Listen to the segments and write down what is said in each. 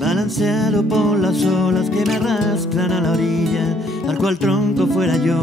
Balanceado por las olas que me arrastran a la orilla, al cual tronco fuera yo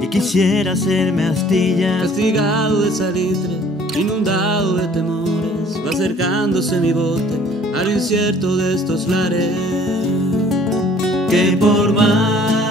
y quisiera hacerme astilla. Castigado de salitre, inundado de temores, va acercándose mi bote al incierto de estos lares. Que por mal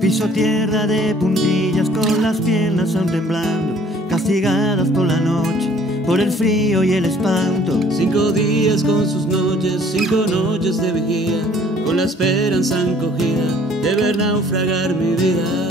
Piso tierra de puntillas con las piernas aún temblando, castigadas por la noche, por el frío y el espanto. Cinco días con sus noches, cinco noches de vigía, con la esperanza encogida de ver naufragar mi vida.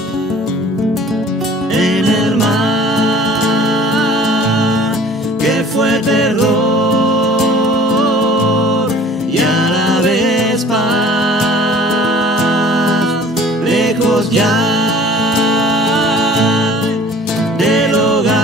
En el mar del hogar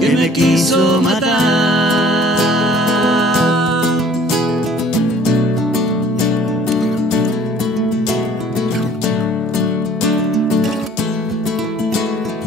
que me quiso matar.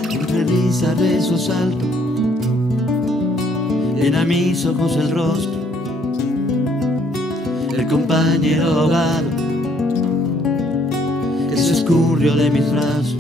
Entre risa, besos alto, llena mis ojos el rostro, el compañero ahogado se escurrió de mis brazos.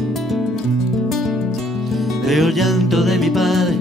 Veo el llanto de mi padre,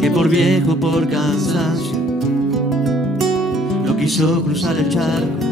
que por viejo, por cansancio, no quiso cruzar el charco,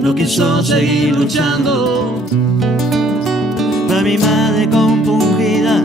no quiso seguir luchando. Va mi madre compungida,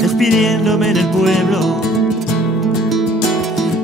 despidiéndome en el pueblo,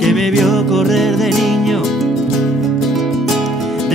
que me vio correr de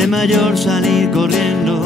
mayor salir corriendo.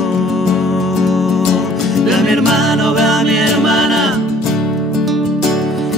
Ve a mi hermano, ve a mi hermana,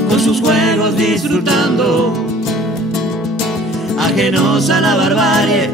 con sus juegos disfrutando, ajenos a la barbarie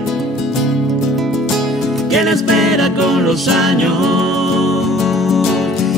que le espera con los años.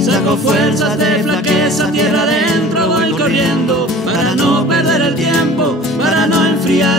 Saco fuerzas de flaqueza, tierra adentro voy corriendo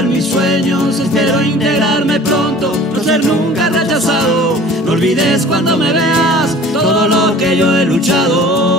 mis sueños. Espero integrarme pronto, no ser nunca rechazado. No olvides cuando me veas todo lo que yo he luchado.